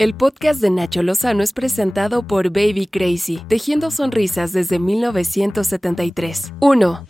El podcast de Nacho Lozano es presentado por Baby Crazy, tejiendo sonrisas desde 1973. 1.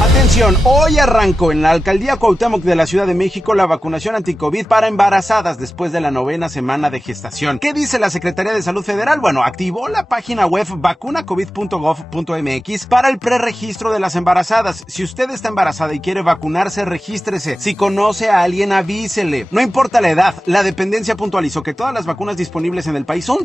Atención, hoy arrancó en la alcaldía Cuauhtémoc de la Ciudad de México la vacunación anti-COVID para embarazadas después de la novena semana de gestación. ¿Qué dice la Secretaría de Salud Federal? Bueno, activó la página web vacunacovid.gov.mx para el preregistro de las embarazadas. Si usted está embarazada y quiere vacunarse, regístrese. Si conoce a alguien, avísele. No importa la edad, la dependencia puntualizó que todas las vacunas disponibles en el país son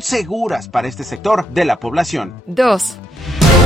seguras para este sector de la población. 2.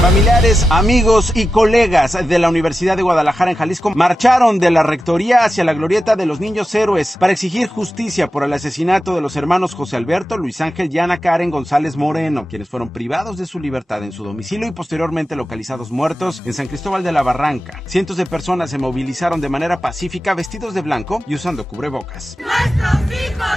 Familiares, amigos y colegas de la Universidad de Guadalajara en Jalisco marcharon de la rectoría hacia la glorieta de los niños héroes para exigir justicia por el asesinato de los hermanos José Alberto, Luis Ángel y Ana Karen González Moreno, quienes fueron privados de su libertad en su domicilio y posteriormente localizados muertos en San Cristóbal de la Barranca. Cientos de personas se movilizaron de manera pacífica vestidos de blanco y usando cubrebocas. ¡Nuestros hijos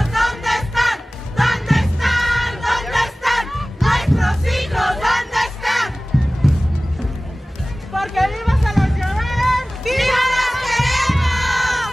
dónde están! ¿Dónde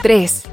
3.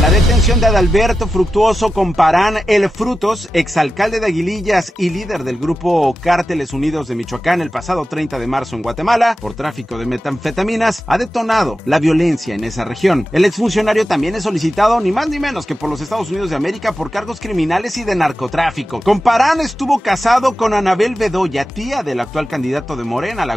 La detención de Adalberto Fructuoso Comparán El Frutos, exalcalde de Aguilillas y líder del grupo Cárteles Unidos de Michoacán el pasado 30 de marzo en Guatemala por tráfico de metanfetaminas, ha detonado la violencia en esa región. El exfuncionario también es solicitado ni más ni menos que por los Estados Unidos de América por cargos criminales y de narcotráfico. Comparán estuvo casado con Anabel Bedoya, tía del actual candidato de Morena a la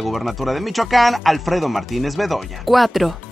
gubernatura de Michoacán, Alfredo Martínez Bedoya. 4.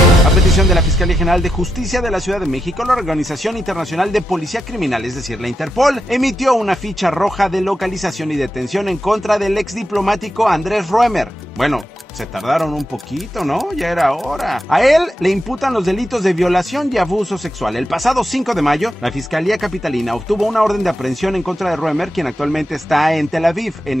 A petición de la Fiscalía General de Justicia de la Ciudad de México, la Organización Internacional de Policía Criminal, es decir, la Interpol, emitió una ficha roja de localización y detención en contra del ex diplomático Andrés Roemer. Bueno, se tardaron un poquito, ¿no? Ya era hora. A él le imputan los delitos de violación y abuso sexual. El pasado 5 de mayo, la Fiscalía Capitalina obtuvo una orden de aprehensión en contra de Roemer, quien actualmente está en Tel Aviv, en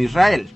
Israel.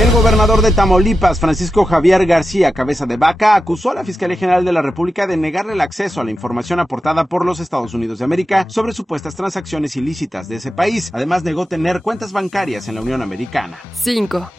El gobernador de Tamaulipas, Francisco Javier García Cabeza de Vaca, acusó a la Fiscalía General de la República de negarle el acceso a la información aportada por los Estados Unidos de América sobre supuestas transacciones ilícitas de ese país. Además, negó tener cuentas bancarias en la Unión Americana. 5.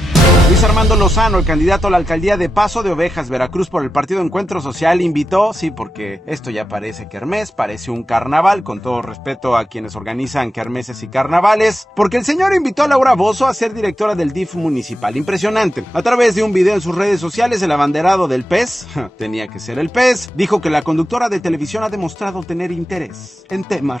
Luis Armando Lozano, el candidato a la alcaldía de Paso de Ovejas, Veracruz, por el Partido Encuentro Social, invitó, sí, porque esto ya parece kermés, parece un carnaval, con todo respeto a quienes organizan kermeses y carnavales, porque el señor invitó a Laura Bozo a ser directora del DIF municipal. Impresionante. A través de un video en sus redes sociales, el abanderado del PES, tenía que ser el PES, dijo que la conductora de televisión ha demostrado tener interés en temas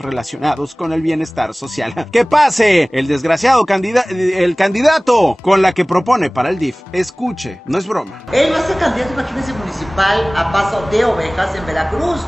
relacionados con el bienestar social. ¡Que pase! El desgraciado candida el candidato con la que propone para el DIF. Escuche, no es broma. Él va a ser candidato, imagínense, municipal a paso de ovejas en Veracruz.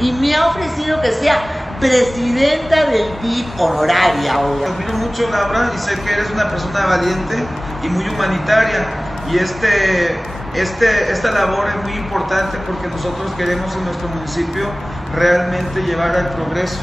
Y me ha ofrecido que sea presidenta del DIF honoraria, oiga. Admiro mucho, Laura, y sé que eres una persona valiente y muy humanitaria. Y este, este, esta labor es muy importante porque nosotros queremos en nuestro municipio realmente llevar al progreso.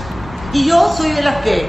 Y yo soy de las que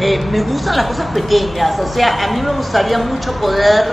eh, me gustan las cosas pequeñas, o sea, a mí me gustaría mucho poder,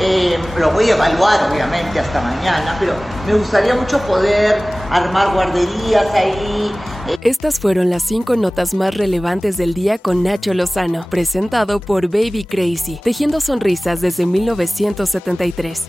eh, lo voy a evaluar obviamente hasta mañana, pero me gustaría mucho poder armar guarderías ahí. eh, Estas fueron las 5 notas más relevantes del día con Nacho Lozano, presentado por Baby Crazy, tejiendo sonrisas desde 1973.